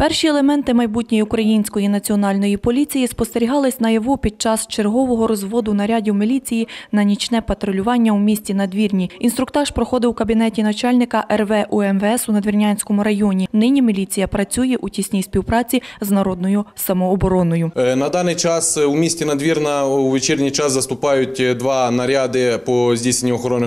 Перші елементи майбутньої української національної поліції спостерігались наяву під час чергового розводу нарядів міліції на нічне патрулювання у місті Надвірні. Інструктаж проходив у кабінеті начальника РВ УМВС у Надвірнянському районі. Нині міліція працює у тісній співпраці з народною самообороною. Е, На даний час у місті Надвірна у вечірній час заступають е, два наряди по здійсненню охорони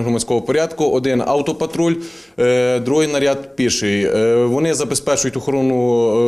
громадського порядку. Один автопатруль, е, другий наряд піший. Е, Вони забезпечують охорону е,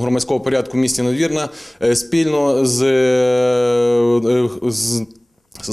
громадського порядку в місті Надвірна е, спільно з, е, з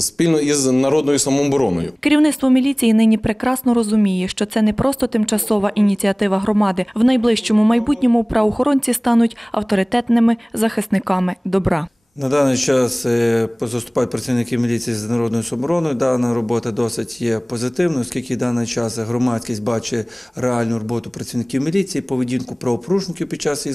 спільно із народною самообороною. Керівництво міліції нині прекрасно розуміє, що це не просто тимчасова ініціатива громади. В найближчому майбутньому правоохоронці стануть авторитетними захисниками добра. На даний час е, заступають працівники міліції з народною самообороною. Дана робота досить є позитивною, оскільки в даний час громадськість бачить реальну роботу працівників міліції, поведінку правопорушників під час їх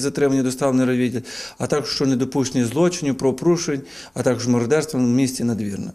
затримання доставлення райвідділ, а також що недопущення злочинів, правопорушень, а також мародерства в місті надвірно.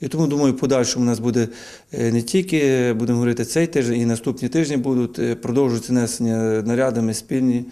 І тому думаю, подальшому у нас буде е, не тільки будемо говорити цей тиждень, і наступні тижні будуть е, продовжуватися несення нарядами спільні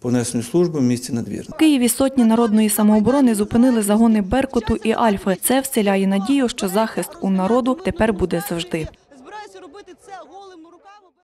по несенню служби в місті надвірно. В Києві сотні народної самооборони зупинили загони Беркуту і Альфи. Це вселяє надію, що захист у народу тепер буде завжди.